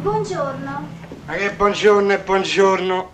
Buongiorno. Ma che buongiorno e buongiorno.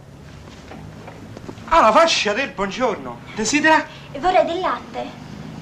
Ah, la faccia del buongiorno. Desidera? Vorrei del latte.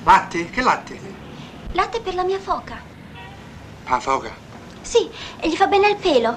Latte? Che latte? Latte per la mia foca. Ah, foca. Sì, e gli fa bene al pelo.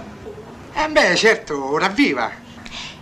Eh beh, certo, ora viva.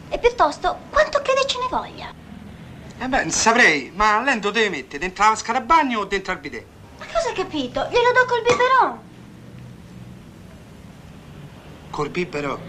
E piuttosto, quanto crede ce ne voglia? Eh beh, non saprei, ma lei dove deve mettere? Dentro la vasca da bagno o dentro al bidet? Ma cosa hai capito? Glielo do col biberon. Col biberò.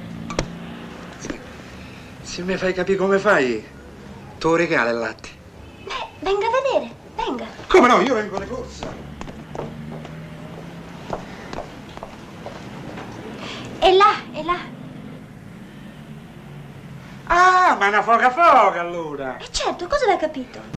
Se, mi fai capire come fai, te lo regalo il latte. Beh, venga a vedere, venga. Come no, io vengo di corsa. E là, e là. Ah, ma è una foca foca allora. E certo, cosa aveva capito?